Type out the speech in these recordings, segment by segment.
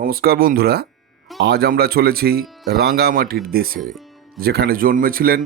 নমস্কার বন্ধুরা, আজ আমরা চলেছি রাঙ্গামাটির দেশে, যেখানে জন্মেছিলেন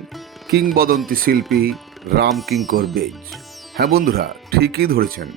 কিংবদন্তি শিল্পী রাম কিঙ্কর বেজ। হ্যাঁ বন্ধুরা, ঠিকই ধরেছেন,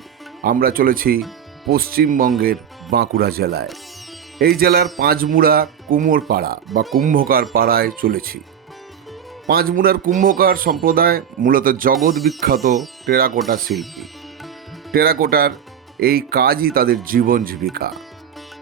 আমরা চলেছি পশ্চিমবঙ্গের বাঁকুড়া জেলায়। এই জেলার পাঁচমুড়া কুমোরপাড়া বা কুম্ভকার পাড়ায় চলেছি। পাঁচমুড়ার কুম্ভকার সম্প্রদায় মূলত জগৎ বিখ্যাত টেরাকোটা শিল্পী। টেরাকোটার এই কাজই তাদের জীবন জীবিকা।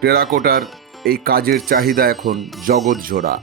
টেরাকোটার এই কাজের চাহিদা এখন জগৎ জোড়া।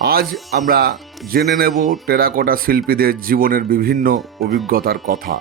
আজ আমরা জেনে নেব টেরাকোটা শিল্পীদের জীবনের বিভিন্ন অভিজ্ঞতার কথা।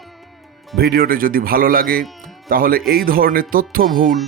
ভিডিওটি যদি ভালো লাগে, তাহলে এই ধরনের তথ্যবহুল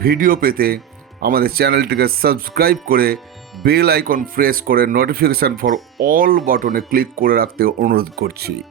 ভিডিও পেতে আমাদের চ্যানেলটিকে সাবস্ক্রাইব করে বেল আইকন প্রেস করে নোটিফিকেশান ফর অল বটনে ক্লিক করে রাখতে অনুরোধ করছি।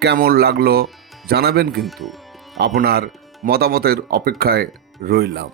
কেমন লাগল জানাবেন কিন্তু। আপনার মতামতের অপেক্ষায় রইলাম।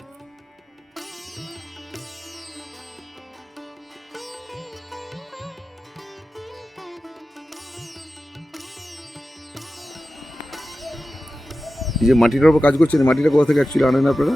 এই যে মাটিটার উপর কাজ করছেন মাটিটা কোথা থেকে অ্যাকচুয়ালি আনেন আপনারা?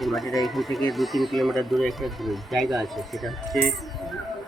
এই মাটিটা এখান থেকে দু তিন কিলোমিটার দূরে একটা জায়গা আছে সেটা হচ্ছে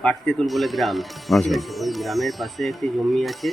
পাটতেতুল বলে গ্রাম। ঠিক আচ্ছা আছে ওই গ্রামের পাশে একটি জমি আছে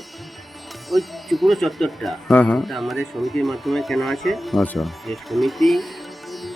ওই চুকুরো চত্বরটা। হ্যাঁ হ্যাঁ। ওটা আমাদের সমিতির মাধ্যমে কেনা আছে। আচ্ছা। যে সমিতি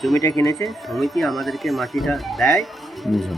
জমিটা কিনেছে সমিতি আমাদেরকে মাটিটা দেয়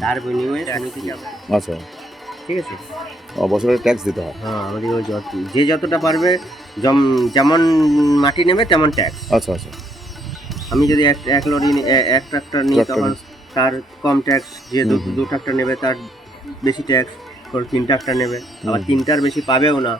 তার বিনিময়ে সমিতি যাবে আচ্ছা। ঠিক আছে? ও, ট্যাক্স দিতে হয়। হ্যাঁ আমাদের ওই যত যে যতটা পারবে যেমন মাটি নেবে তেমন ট্যাক্স আচ্ছা আচ্ছা। আমি যদি এক এক লরি এক ট্রাক্টর নিই তখন তার কম ট্যাক্স যে দু ট্রাক্টর নেবে তার বেশি ট্যাক্স তিন ট্রাক্টর নেবে। আবার তিনটার বেশি পাবেও না।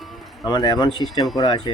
আমাদের এমন সিস্টেম করা আছে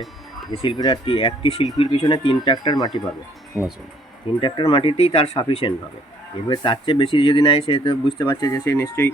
যে শিল্পীরা একটি শিল্পীর পিছনে তিন ট্রাক্টর মাটি পাবে। আচ্ছা। তিন ট্রাক্টর মাটিতেই তার সাফিসিয়েন্ট হবে। এবার তার চেয়ে বেশি যদি নেয় সে তো বুঝতে পারছে যে সে নিশ্চয়ই।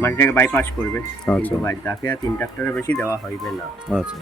মাটিটাকে বাইপাস করবে। আচ্ছা। কিন্তু তাকে আর তিন ট্রাক্টরের বেশি দেওয়া হইবে না। আচ্ছা।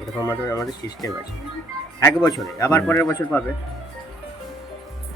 এরকম আমাদের আমাদের সিস্টেম আছে। এক বছরে আবার পরের বছর পাবে।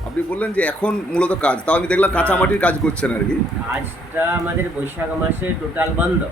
আপনি বললেন যে এখন মূলত কাজ তাও আমি দেখলাম কাঁচা মাটির কাজ করছেন আর কি। আজটা আমাদের বৈশাখ মাসে টোটাল বন্ধ।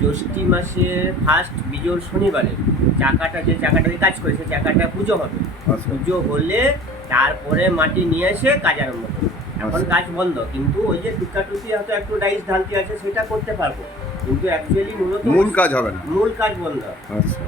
জ্যৈষ্ঠী মাসে ফার্স্ট বিজোর শনিবারে। চাকাটা যে চাকাটা দিয়ে কাজ করে সেই চাকাটা পুজো হবে। আচ্ছা। পুজো হলে তারপরে মাটি নিয়ে এসে কাজ আরম্ভ করবে। এখন। কাজ বন্ধ কিন্তু ওই যে টুকাটুকি হয়তো একটু ডাইস ঢালতি আছে সেটা করতে পারব। কিন্তু অ্যাকচুয়ালি মূলত মূল কাজ হবে না। মূল কাজ বন্ধ। আচ্ছা।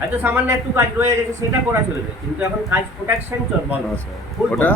হয়তো সামান্য একটু কাজ রয়ে গেছে সেটা করা চলবে কিন্তু এখন কাজ প্রোটেকশন চল বন্ধ। আচ্ছা। ওটা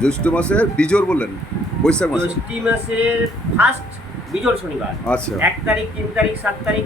জ্যৈষ্ঠ মাসের বিজোর বললেন বৈশাখ মাসে। জ্যৈষ্ঠী মাসের ফার্স্ট বিজোড় শনিবার। আচ্ছা। এক তারিখ তিন তারিখ সাত তারিখ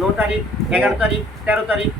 ন তারিখ এগারো তারিখ তেরো তারিখ।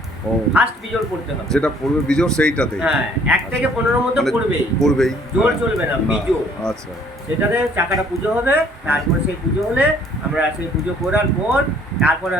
ফার্স্ট বিজোড় পড়তে হবে। যেটা পড়বে বিজোর সেইটাতে হ্যাঁ এক থেকে পনেরোর মধ্যে পড়বেই। পড়বেই। জোর চলবে না না, বিজোড়। আচ্ছা। সেটাতে চাকাটা পুজো হবে তারপরে সেই পুজো হলে আমরা সেই পুজো করার পর তারপরে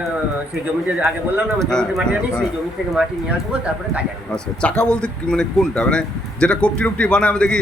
সেই জমিতে আগে বললাম না আমরা জমিতে হ্যাঁ, মাটি হ্যাঁ, আনি সেই হ্যাঁ। জমি থেকে মাটি নিয়ে আসব তারপরে কাজ আচ্ছা চাকা বলতে মানে কোনটা? মানে যেটা কপটি টপটি বানায় আমি দেখি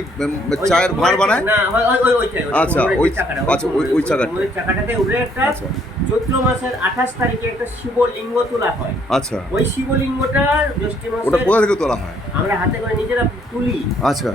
চায়ের ভাঁড় বানায়? না ওই ওই ওই ওই আচ্ছা, ওই- চাকাটা, আচ্ছা, ওই- ওই চাকাটা। কুমোরের চাকাটাতে উঠে একটা আচ্ছা। চৈত্র মাসের আঠাশ তারিখে একটা শিবলিঙ্গ তোলা হয়। আচ্ছা। ওই শিবলিঙ্গটা জ্যৈষ্ঠ মাসে ওটা কোথা থেকে তোলা হয়? আমরা হাতে করে নিজেরা তুলি। আচ্ছা।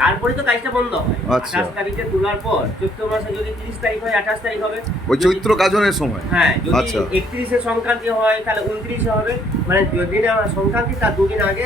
তারপরে তো কাজটা বন্ধ হয়। আচ্ছা। আঠাশ তারিখে তোলার পর চৈত্র মাসে যদি তিরিশ তারিখ হয় আঠাশ তারিখ হবে। ওই চৈত্র গাজনের সময়? হ্যাঁ যদি আচ্ছা। একত্রিশে সংক্রান্তি হয় তাহলে উনত্রিশে হবে। মানে যেদিনে সংক্রান্তি তার দুদিন আগে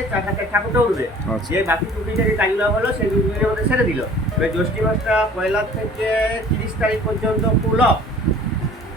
ঠাকুরটা উঠবে। আচ্ছা। যে বাকি টুকরি যে কাজগুলো হলো সেই দুদিনের মধ্যে ছেড়ে দিল। এবার জ্যৈষ্ঠী মাসটা পয়লা থেকে তিরিশ তারিখ পর্যন্ত ফুল অফ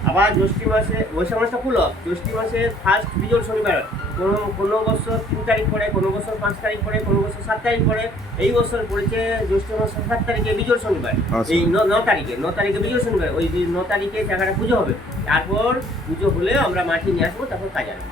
আবার জ্যৈষ্ঠী মাসে বৈশাখ মাসটা ফুল অফ জ্যৈষ্ঠী মাসের ফার্স্ট বিজল শনিবার। কোনো কোনো বছর তিন তারিখ পরে কোনো বছর পাঁচ তারিখ পরে কোনো বছর সাত তারিখ পরে। এই বছর পড়েছে জ্যৈষ্ঠ মাসের সাত তারিখে বিজল শনিবার। আচ্ছা। এই ন তারিখে ন তারিখে বিজল শনিবার। ওই ন তারিখে জায়গাটা পুজো হবে। তারপর পুজো হলে আমরা মাটি নিয়ে আসব তারপর কাজ আসব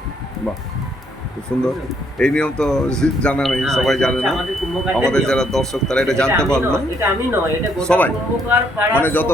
খুব সুন্দর। এই নিয়ম তো জানা নেই হ্যাঁ, সবাই জানে না। আমাদের। যারা দর্শক তারা এটা জানতে পারল। সবাই? মানে যত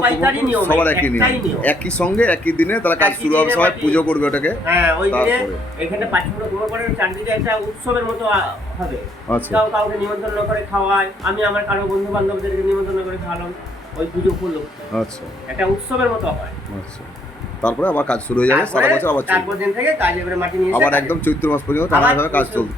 সবার একই নিয়ম। একই সঙ্গে একই দিনে তারা কাজ শুরু হবে সবাই পুজো করবে ওটাকে। হ্যাঁ এখানে একটা উৎসবের মতো হবে। আচ্ছা। কাউকে নিমন্ত্রণ করে খাওয়ায়। আমি আমার কারও বন্ধু বান্ধবদেরকে নিমন্ত্রণ করে খাওয়ালাম। ওই পুজো উপলক্ষে। আচ্ছা। একটা উৎসবের মতো হয়। আচ্ছা। তারপরে আবার কাজ শুরু হয়ে যাবে সারা বছর আবার চলবে। তারপর দিন থেকে কাজ এবারে মাটি নিয়ে আবার একদম চৈত্র মাস পর্যন্ত আবার টানা কাজ চলবে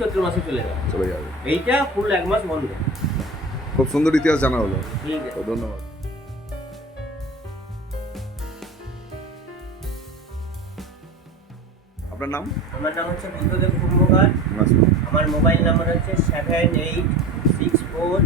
চৈত্র মাসে চলে যাবে। চলে যাবে। এইটা ফুল এক মাস বন্ধ। খুব সুন্দর ইতিহাস জানা হলো। ঠিক আছে। ধন্যবাদ। আপনার নাম? আমার নাম হচ্ছে বুদ্ধদেব কুম্ভকার। আমার মোবাইল নাম্বার হচ্ছে seven eight six four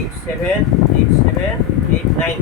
eight seven eight seven eight nine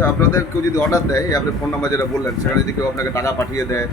আচ্ছা আপনাদের কেউ যদি অর্ডার দেয় এই আপনি ফোন নাম্বার যেটা বললেন সেখানে যদি কেউ আপনাকে টাকা পাঠিয়ে দেয়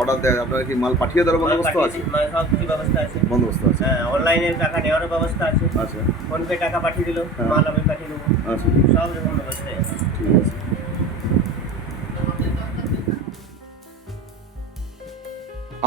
অর্ডার দেয় আপনারা কি মাল পাঠিয়ে দেওয়ার বন্দোবস্ত আছে? মানে সব কিছু ব্যবস্থা আছে। বন্দোবস্ত আছে। হ্যাঁ অনলাইনে টাকা নেওয়ারও ব্যবস্থা আছে। আচ্ছা। ফোনপে টাকা পাঠিয়ে দিল হ্যাঁ। মাল আমি পাঠিয়ে দেবো। আচ্ছা। সব রকম ব্যবস্থা আছে। ঠিক আছে।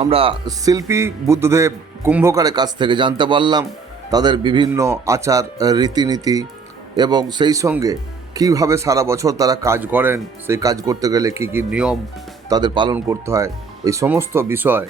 আমরা শিল্পী বুদ্ধদেব কুম্ভকারের কাছ থেকে জানতে পারলাম তাদের বিভিন্ন আচার রীতিনীতি এবং সেই সঙ্গে কীভাবে সারা বছর তারা কাজ করেন, সেই কাজ করতে গেলে কি কি নিয়ম তাদের পালন করতে হয়, এই সমস্ত বিষয়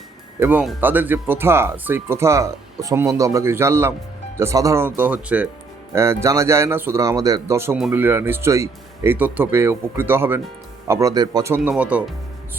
এবং তাদের যে প্রথা, সেই প্রথা সম্বন্ধে আমরা কিছু জানলাম, যা সাধারণত হচ্ছে জানা যায় না। সুতরাং আমাদের দর্শক মণ্ডলীরা নিশ্চয়ই এই তথ্য পেয়ে উপকৃত হবেন। আপনাদের পছন্দ মতো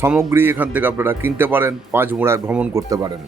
সামগ্রী এখান থেকে আপনারা কিনতে পারেন, পাঁচ মুড়ায় ভ্রমণ করতে পারেন।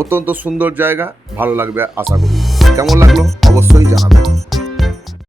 অত্যন্ত সুন্দর জায়গা, ভালো লাগবে আশা করি। কেমন লাগল? অবশ্যই জানাবেন।